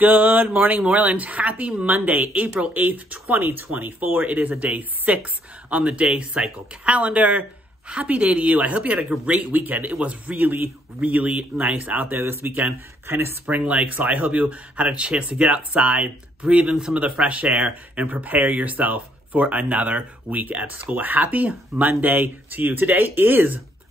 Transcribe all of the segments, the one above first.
Good morning, Mooreland. Happy Monday, April 8th, 2024. It is a day six on the day cycle calendar. Happy day to you. I hope you had a great weekend. It was really, really nice out there this weekend, kind of spring-like. So I hope you had a chance to get outside, breathe in some of the fresh air, and prepare yourself for another week at school. Happy Monday to you. Today is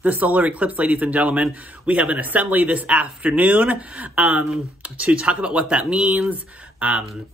the solar eclipse, ladies and gentlemen. We have an assembly this afternoon um, to talk about what that means, um,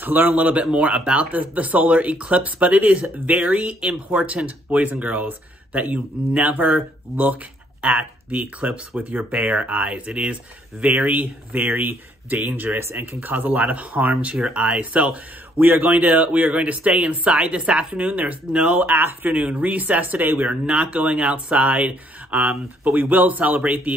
to learn a little bit more about the, the solar eclipse. But it is very important, boys and girls, that you never look at the eclipse with your bare eyes. It is very, very dangerous and can cause a lot of harm to your eyes. So we are going to we are going to stay inside this afternoon. There's no afternoon recess today. We are not going outside, um, but we will celebrate the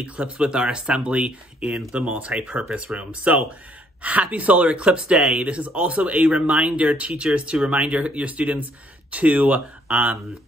eclipse with our assembly in the multi-purpose room. So happy solar eclipse day. This is also a reminder, teachers, to remind your, your students to um,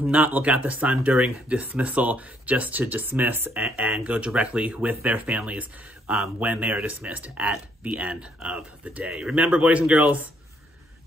not look at the sun during dismissal, just to dismiss and, and go directly with their families um, when they are dismissed at the end of the day. Remember, boys and girls,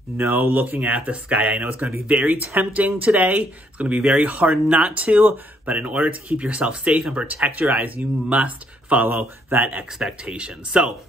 no looking at the sky. I know it's going to be very tempting today. It's going to be very hard not to, but in order to keep yourself safe and protect your eyes, you must follow that expectation. So,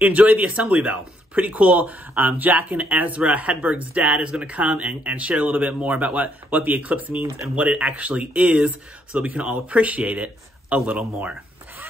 enjoy the assembly though. Pretty cool. Um, Jack and Ezra Hedberg's dad is going to come and, and share a little bit more about what, what the eclipse means and what it actually is so that we can all appreciate it a little more.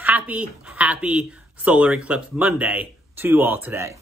Happy, happy solar eclipse Monday to you all today.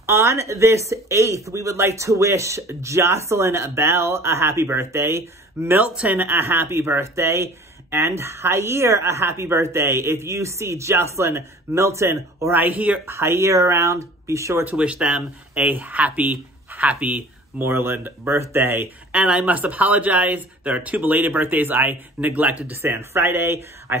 On this 8th, we would like to wish Jocelyn Bell a happy birthday, Milton a happy birthday, and Hayer a happy birthday. If you see Jocelyn, Milton, or Hayer, Hayer around, be sure to wish them a happy, happy Mooreland birthday. And I must apologize. There are two belated birthdays I neglected to say on Friday. I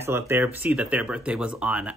saw that their see that their birthday was on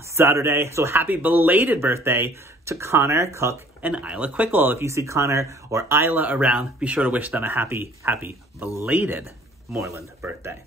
Saturday. So happy belated birthday to Connor Cook and Isla Quickle. If you see Connor or Isla around, be sure to wish them a happy, happy belated Mooreland birthday.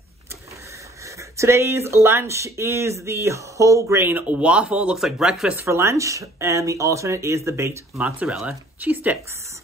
Today's lunch is the whole grain waffle. Looks like breakfast for lunch. And the alternate is the baked mozzarella cheese sticks.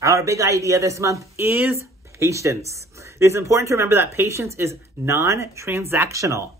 Our big idea this month is patience. It is important to remember that patience is non-transactional.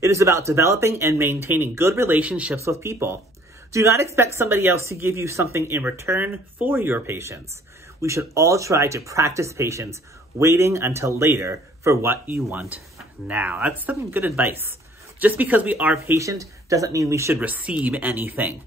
It is about developing and maintaining good relationships with people. Do not expect somebody else to give you something in return for your patience. We should all try to practice patience, waiting until later for what you want now. That's some good advice. Just because we are patient doesn't mean we should receive anything.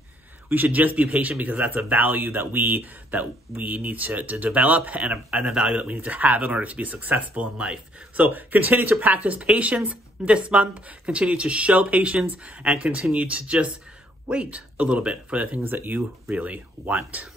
We should just be patient because that's a value that we that we need to, to develop and a, and a value that we need to have in order to be successful in life. So continue to practice patience this month, continue to show patience, and continue to just wait a little bit for the things that you really want.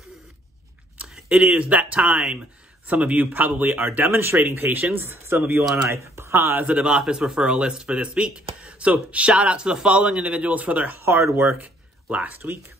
It is that time. Some of you probably are demonstrating patience. Some of you on my positive office referral list for this week. So shout out to the following individuals for their hard work last week.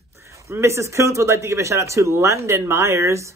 Mrs. Coons would like to give a shout out to London Myers,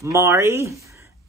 Mari,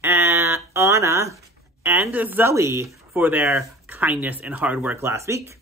uh, Anna, and Zoe for their kindness and hard work last week.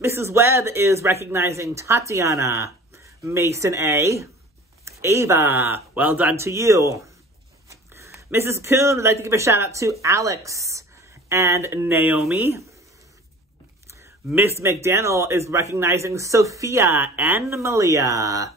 Mrs. Webb is recognizing Tatiana, Mason A, Ava, well done to you. Mrs. Coon would like to give a shout out to Alex and Naomi. Miss McDaniel is recognizing Sophia and Malia.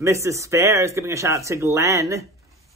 Mrs. Fair is giving a shout out to Glenn,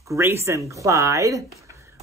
Grayson, Clyde,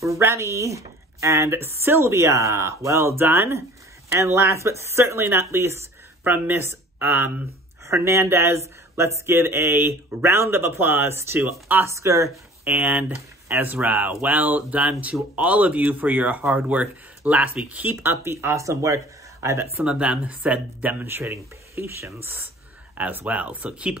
Remy, and Sylvia. Well done. And last but certainly not least, from Miss um, Hernandez, let's give a round of applause to Oscar and Ezra. Well done to all of you for your hard work last week. Keep up the awesome work. I bet some of them said demonstrating patience as well. So keep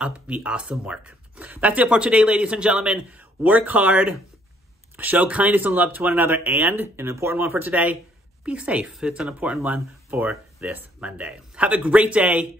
up the awesome work. That's it for today, ladies and gentlemen. Work hard, show kindness and love to one another, and an important one for today, be safe. It's an important one for this Monday. Have a great day,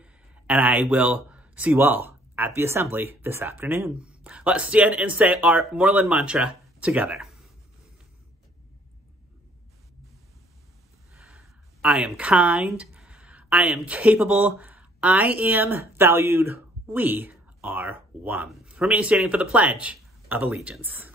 and I will see you all at the assembly this afternoon. Let's stand and say our Mooreland mantra together. I am kind, I am capable. I am valued. We are one. Remain standing for the Pledge of Allegiance.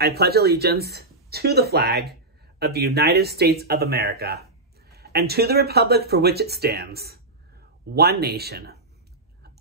I pledge allegiance to the flag of the United States of America and to the republic for which it stands, one nation,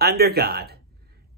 under God,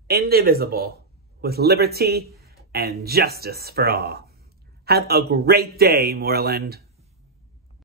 indivisible, with liberty and justice for all. Have a great day, Mooreland.